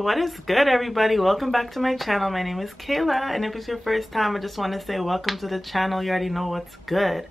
what is good everybody? Welcome back to my channel. My name is kayla and if it's your first time i just want to say welcome to the channel. You already know what's good.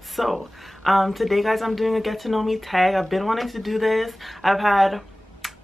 So um today guys i'm doing a get to know me tag. I've been wanting to do this. I've had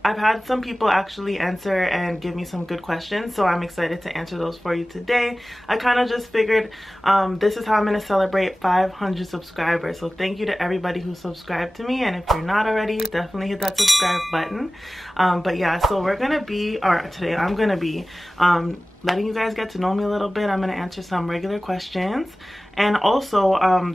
I've had some people actually answer and give me some good questions so I'm excited to answer those for you today. I kind of just figured um, this is how I'm going to celebrate 500 subscribers so thank you to everybody who subscribed to me and if you're not already definitely hit that subscribe button. Um, but yeah so we're going to be or today I'm going to be um, letting you guys get to know me a little bit. I'm going to answer some regular questions. And also, um,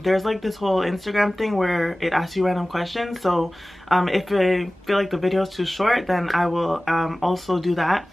there's like this whole Instagram thing where it asks you random questions. So um, if I feel like the video is too short, then I will um, also do that.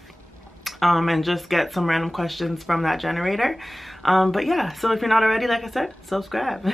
Um, and just get some random questions from that generator. Um, but yeah, so if you're not already, like I said, subscribe.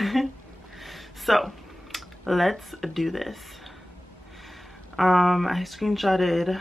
so let's do this. Um, I screenshotted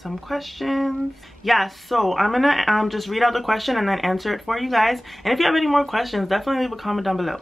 some questions. Yeah so i'm gonna um just read out the question and then answer it for you guys. And if you have any more questions definitely leave a comment down below.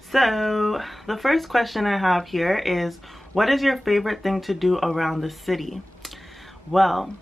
So the first question i have here is what is your favorite thing to do around the city? Well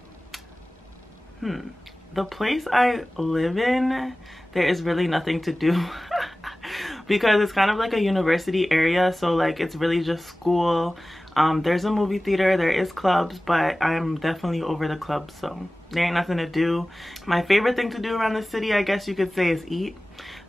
hmm the place i live in there is really nothing to do because it's kind of like a university area so like it's really just school um, there's a movie theater, there is clubs, but I'm definitely over the clubs, so there ain't nothing to do. My favorite thing to do around the city, I guess you could say, is eat.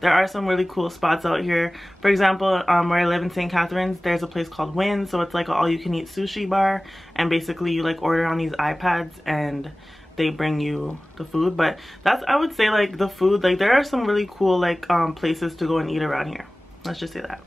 There are some really cool spots out here. For example, um, where I live in St. Catharines, there's a place called Win, so it's like an all-you-can-eat sushi bar, and basically you like order on these iPads and they bring you the food but that's i would say like the food like there are some really cool like um places to go and eat around here let's just say that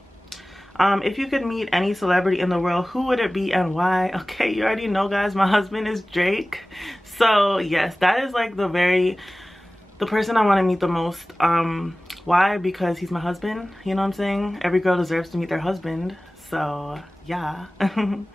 um, if you could meet any celebrity in the world, who would it be and why? Okay, you already know guys, my husband is Drake. So yes, that is like the very, the person I want to meet the most. Um, why? Because he's my husband, you know what I'm saying? Every girl deserves to meet their husband. So yeah.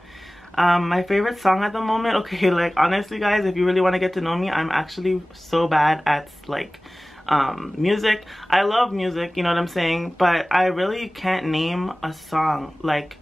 um, my favorite song at the moment, okay, like honestly guys, if you really want to get to know me, I'm actually so bad at like um, music. I love music, you know what I'm saying? But I really can't name a song. Like,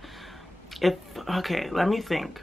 if, okay, let me think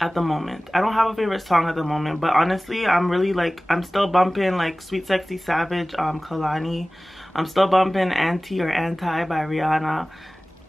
at the moment. I don't have a favorite song at the moment, but honestly, I'm really like, I'm still bumping like Sweet Sexy Savage, um, Kehlani. I'm still bumping Anti or Anti by Rihanna.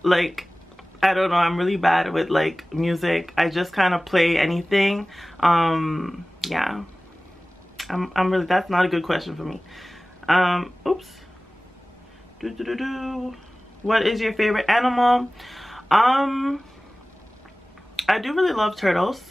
Like, I don't know, I'm really bad with like music. I just kind of play anything. Um, yeah. I'm, I'm really, that's not a good question for me. Um, oops. Do, do, do, do. What is your favorite animal? Um, I do really love turtles,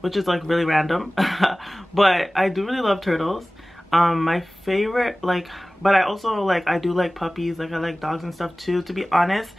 which is like really random, but I do really love turtles. Um, my favorite, like, but I also like, I do like puppies, like I like dogs and stuff too. To be honest,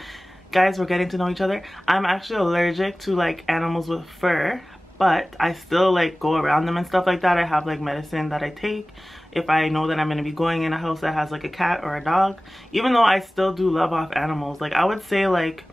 guys, we're getting to know each other. I'm actually allergic to like animals with fur but I still like go around them and stuff like that. I have like medicine that I take if I know that I'm going to be going in a house that has like a cat or a dog. Even though I still do love off animals. Like I would say like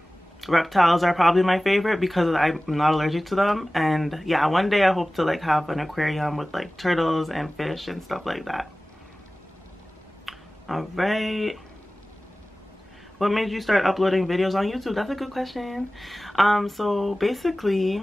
reptiles are probably my favorite because I'm not allergic to them. And yeah, one day I hope to like have an aquarium with like turtles and fish and stuff like that. All right what made you start uploading videos on youtube? That's a good question. Um so basically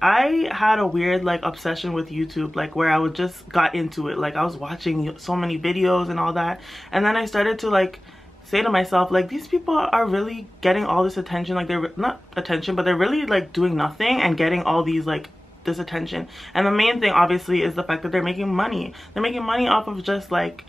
I had a weird like obsession with YouTube like where I would just got into it. Like I was watching so many videos and all that. And then I started to like say to myself like these people are really getting all this attention. Like they're not attention but they're really like doing nothing and getting all these like this attention. And the main thing obviously is the fact that they're making money. They're making money off of just like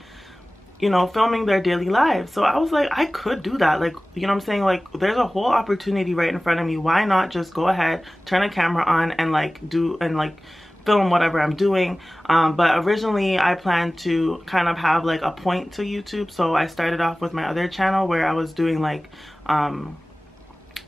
you know, filming their daily lives. So I was like, I could do that. Like, you know I'm saying? Like, there's a whole opportunity right in front of me. Why not just go ahead, turn a camera on and like do and like film whatever I'm doing. Um, but originally I planned to kind of have like a point to YouTube. So I started off with my other channel where I was doing like um,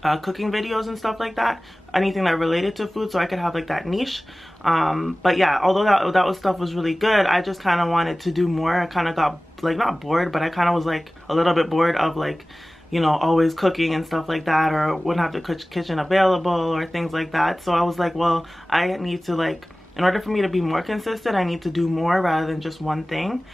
uh, cooking videos and stuff like that anything that related to food so I could have like that niche. Um, but yeah although that, that was stuff was really good I just kind of wanted to do more. I kind of got like not bored but I kind of was like a little bit bored of like you know always cooking and stuff like that or wouldn't have the kitchen available or things like that. So I was like well I need to like in order for me to be more consistent I need to do more rather than just one thing.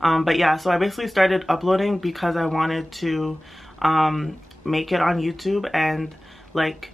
Um, but yeah so I basically started uploading because I wanted to um, make it on YouTube and like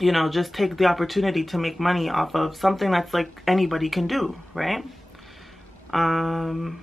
you know, just take the opportunity to make money off of something that's like anybody can do, right? Um,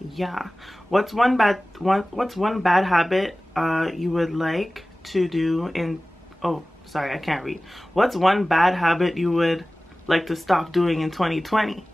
yeah. What's one bad one? What's one bad habit uh, you would like to do in? Oh, sorry, I can't read. What's one bad habit you would like to stop doing in 2020?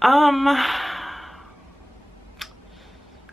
Um,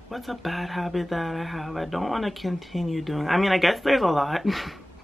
what's a bad habit that I have I don't want to continue doing? I mean, I guess there's a lot.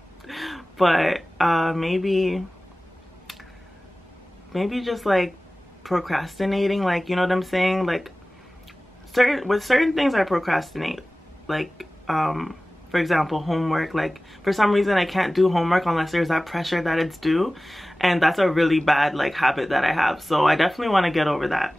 but uh, maybe maybe just like procrastinating like you know what i'm saying like certain with certain things i procrastinate like um for example homework like for some reason i can't do homework unless there's that pressure that it's due and that's a really bad like habit that i have so i definitely want to get over that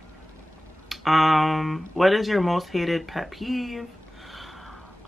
um what is your most hated pet peeve?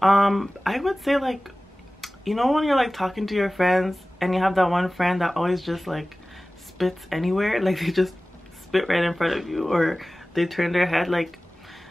Um i would say like you know when you're like talking to your friends and you have that one friend that always just like spits anywhere? Like they just spit right in front of you or they turn their head like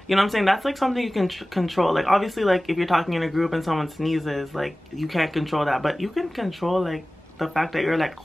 you know what I'm saying? That's like something you can control. Like obviously like if you're talking in a group and someone sneezes like you can't control that. But you can control like the fact that you're like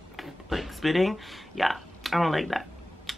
like spitting. Yeah I don't like that.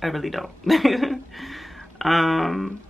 I really don't um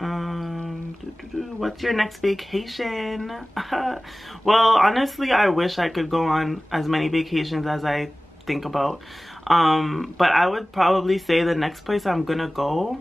um doo -doo -doo. what's your next vacation? Well honestly i wish i could go on as many vacations as i think about. Um but i would probably say the next place i'm gonna go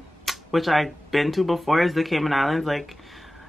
which i've been to before is the cayman islands. Like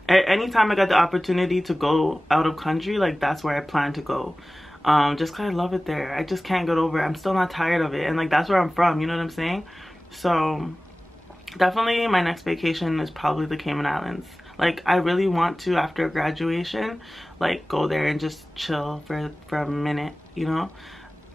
anytime i got the opportunity to go out of country like that's where i plan to go. Um just because i love it there. I just can't get over it. I'm still not tired of it. And like that's where i'm from. You know what i'm saying? So definitely my next vacation is probably the Cayman Islands. Like I really want to after graduation like go there and just chill for for a minute, you know?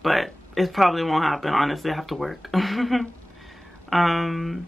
But it probably won't happen honestly. I have to work. um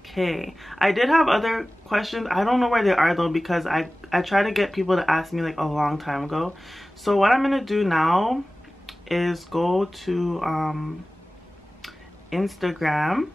okay. I did have other questions. I don't know where they are though because I I try to get people to ask me like a long time ago. So what I'm going to do now is go to um Instagram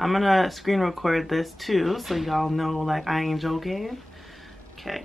I'm gonna screen record this too so y'all know like I ain't joking. Okay.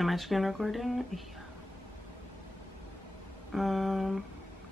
Am I screen recording? Yeah. Um,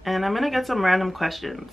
and I'm gonna get some random questions.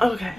Okay.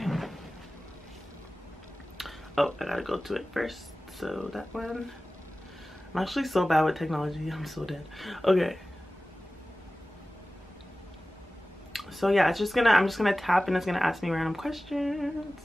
Oh, I gotta go to it first. So that one. I'm actually so bad with technology. I'm so dead. Okay. So yeah it's just gonna i'm just gonna tap and it's gonna ask me random questions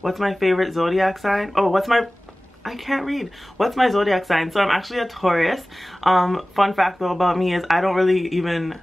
what's my favorite zodiac sign oh what's my I can't read. What's my zodiac sign? So I'm actually a Taurus. Um, fun fact though about me is I don't really even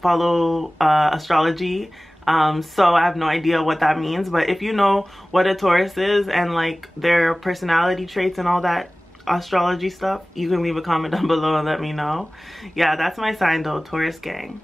follow uh, astrology. Um, so I have no idea what that means. But if you know what a Taurus is and like their personality traits and all that, astrology stuff, you can leave a comment down below and let me know. Yeah, that's my sign though, Taurus gang.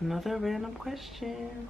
Another random question.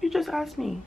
You just asked me.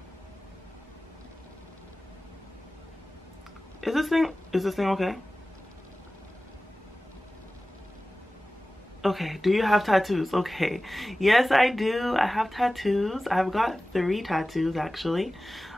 Is this thing, is this thing okay? Okay, do you have tattoos? Okay. Yes, I do. I have tattoos. I've got three tattoos actually.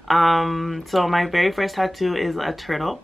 Um, so my very first tattoo is a turtle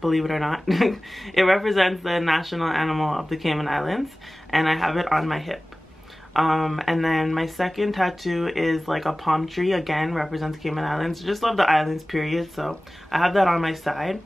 believe it or not. it represents the national animal of the Cayman Islands and I have it on my hip. Um, and then my second tattoo is like a palm tree, again represents Cayman Islands. Just love the islands period, so I have that on my side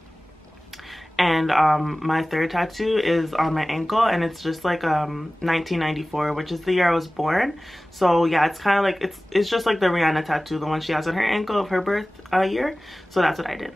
and um, my third tattoo is on my ankle and it's just like um 1994 which is the year I was born. So yeah it's kind of like it's it's just like the Rihanna tattoo the one she has on her ankle of her birth uh, year. So that's what I did.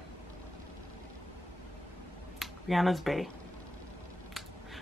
Rihanna's Bay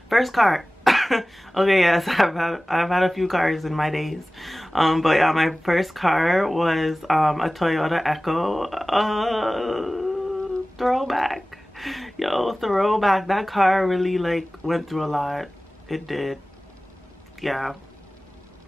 first car okay yes I've had I've had a few cars in my days. Um but yeah my first car was um a Toyota Echo uh throwback yo throwback. That car really like went through a lot. It did. Yeah.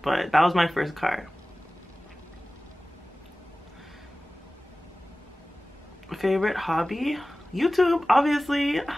But that was my first car. Favorite hobby? Youtube obviously.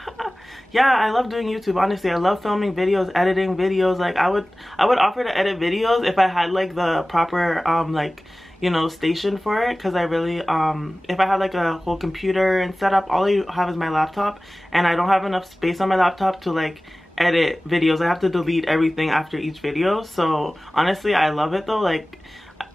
Yeah i love doing youtube honestly. I love filming videos editing videos. Like i would i would offer to edit videos if i had like the proper um like you know station for it because i really um if i had like a whole computer and setup all you have is my laptop and i don't have enough space on my laptop to like edit videos. I have to delete everything after each video. So honestly i love it though. Like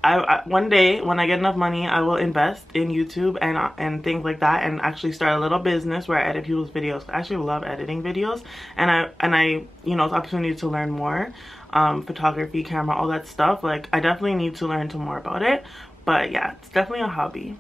I, I, one day when I get enough money, I will invest in YouTube and uh, and things like that, and actually start a little business where I edit people's videos. I actually love editing videos, and I and I you know it's opportunity to learn more, um, photography, camera, all that stuff. Like I definitely need to learn to more about it, but yeah, it's definitely a hobby.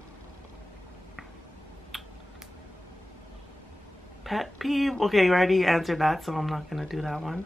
Pet peeve? Okay, you already answered that, so I'm not gonna do that one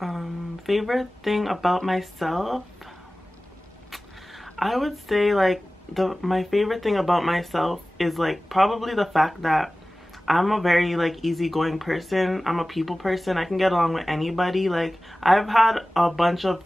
um favorite thing about myself? I would say like the my favorite thing about myself is like probably the fact that i'm a very like easygoing person. I'm a people person. I can get along with anybody. Like i've had a bunch of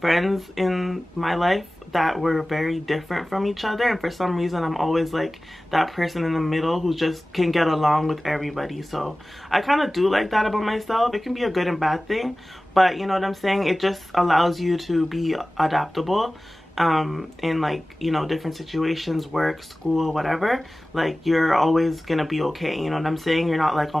friends in my life that were very different from each other and for some reason I'm always like that person in the middle who just can get along with everybody. So I kind of do like that about myself. It can be a good and bad thing but you know what I'm saying? It just allows you to be adaptable um in like you know different situations work school whatever. Like you're always gonna be okay you know what i'm saying? You're not like oh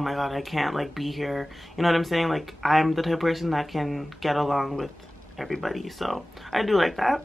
my god i can't like be here. You know what i'm saying? Like i'm the type of person that can get along with everybody. So I do like that.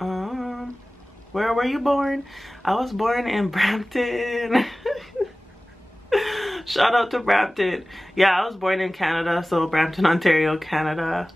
Um where were you born? I was born in Brampton. Shout out to Brampton. Yeah I was born in Canada so Brampton Ontario Canada.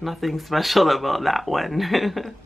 Nothing special about that one.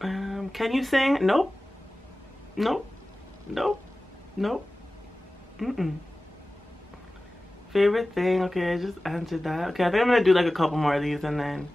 Um can you sing? Nope. Nope. Nope. Nope Mm-mm. Favorite thing? Okay, I just answered that. Okay, I think I'm gonna do like a couple more of these and then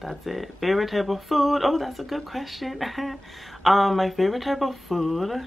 that's it. Favorite type of food? Oh, that's a good question. um, my favorite type of food.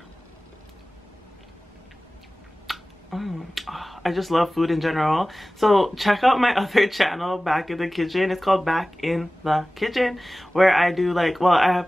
Mm, oh, I just love food in general. So check out my other channel, Back in the Kitchen. It's called Back in the Kitchen, where I do like, well, I have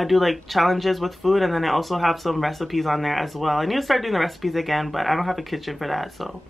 I do like challenges with food and then I also have some recipes on there as well. I need to start doing the recipes again, but I don't have a kitchen for that, so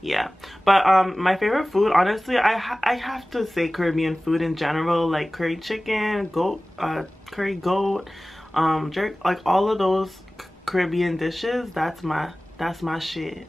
yeah. But um, my favorite food, honestly, I ha I have to say Caribbean food in general, like curry chicken, goat, uh, curry goat, um, jerk, like all of those Caribbean dishes. That's my that's my shit.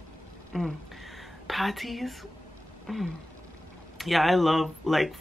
Mm. Patties. Mm. Yeah, I love like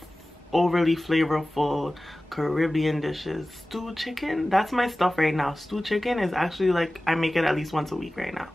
overly flavorful Caribbean dishes. Stew chicken, that's my stuff right now. Stew chicken is actually like, I make it at least once a week right now.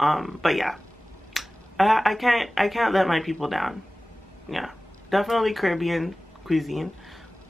Um, but yeah, I, I can't, I can't let my people down. Yeah, definitely Caribbean cuisine.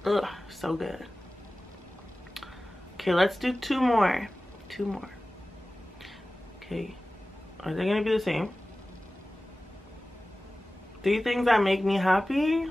Ugh, so good. Okay, let's do two more. Two more. Okay, are they gonna be the same? Three things that make me happy?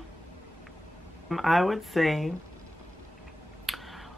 I would say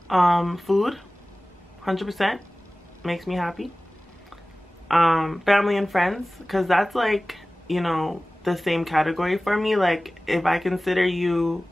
um, food, 100% makes me happy. Um, family and friends, because that's like, you know, the same category for me. Like, if I consider you,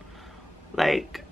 like,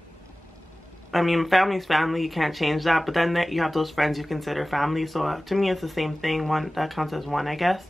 I mean, family's family, you can't change that. But then you have those friends you consider family. So uh, to me, it's the same thing. One that counts as one, I guess.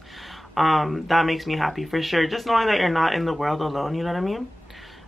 Um, that makes me happy for sure. Just knowing that you're not in the world alone, you know what I mean?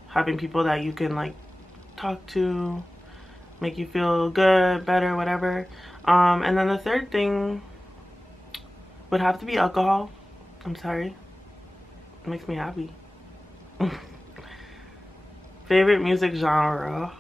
Having people that you can like talk to, make you feel good, better, whatever. Um, and then the third thing would have to be alcohol. I'm sorry. It makes me happy. favorite music genre.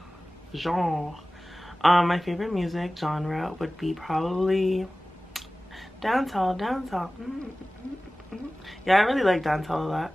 Genre. Um, my favorite music genre would be probably dancehall, dancehall. Mm -hmm. Yeah, I really like dancehall a lot.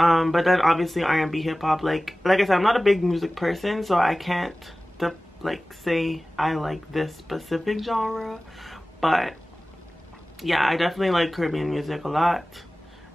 Um, but then obviously R&B, hip hop. Like, like I said, I'm not a big music person, so I can't like say I like this specific genre. But yeah I definitely like Caribbean music a lot.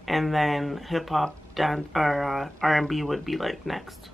And then hip-hop dance or uh, R&B would be like next.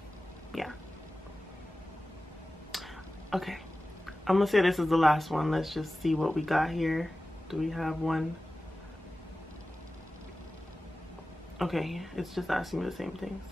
Yeah. Okay. I'm gonna say this is the last one. Let's just see what we got here. Do we have one okay it's just asking me the same things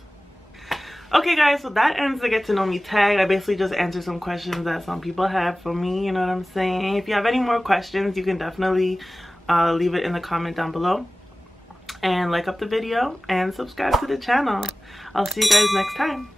okay guys so that ends the get to know me tag i basically just answered some questions that some people have for me you know what i'm saying if you have any more questions you can definitely uh, leave it in the comment down below and like up the video and subscribe to the channel. I'll see you guys next time.